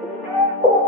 Música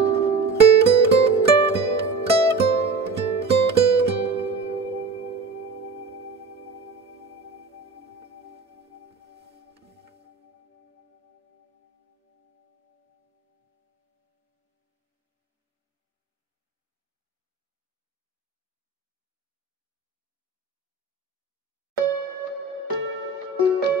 Música